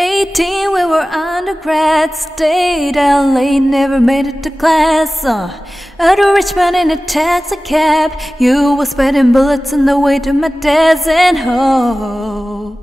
18, we were undergrads, stayed out late, never made it to class. Uh, out of Richmond in a taxi cab, you were spitting bullets on the way to my and home.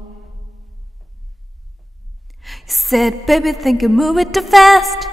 You said, baby, think you move it too fast.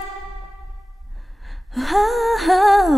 Oh,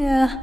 yeah.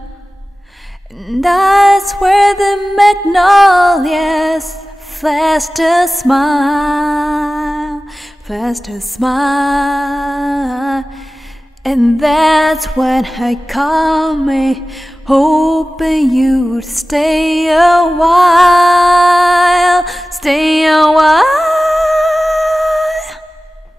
And I swear the magnolias flashed a smile, flashed a smile. And that's when I call me, hoping you'd stay a while, stay a while.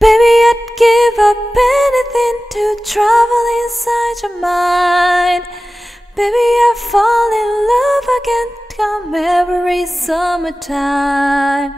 Baby, I'd give up anything to travel inside your mind. Baby, I fall in love again come every summertime.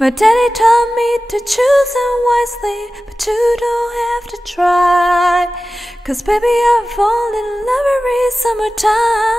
My daddy told me to choose wisely, but you don't have to try. Cause baby, I fall in love every summertime.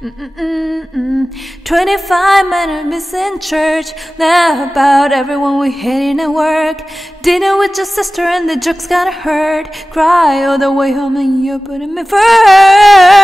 Mm-mm-mm-mm. 25 minutes missing church. Now about everyone we hating at work. Dinner with your sister and the jokes gotta hurt. Cry all the way home and you're putting me first.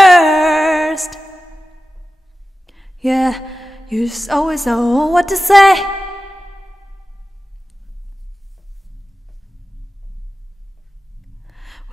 Yeah, you always know what to say.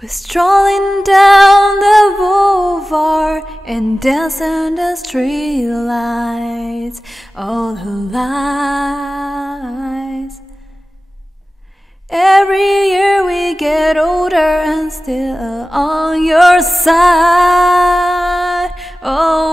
We're strolling down the boulevard and dancing the street lights, all the lights. Every year we get older and still on your side. Oh,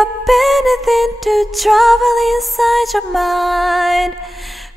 up anything to travel inside your mind.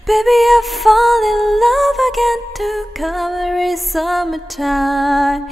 Baby, I fall in love again to come every summertime.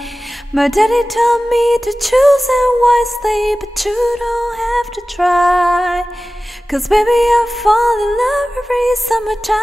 My daddy told me to choose it wisely, but you don't have to try. Cause baby, I fall in love every summertime.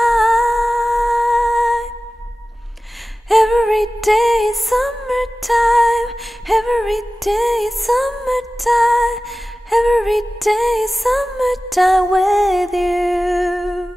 Every day is summertime. Every day is summertime. Every day is summertime with you.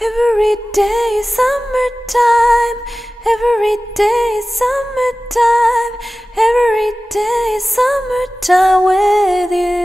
Every day is summertime. Every day is summertime. Every day summertime with you.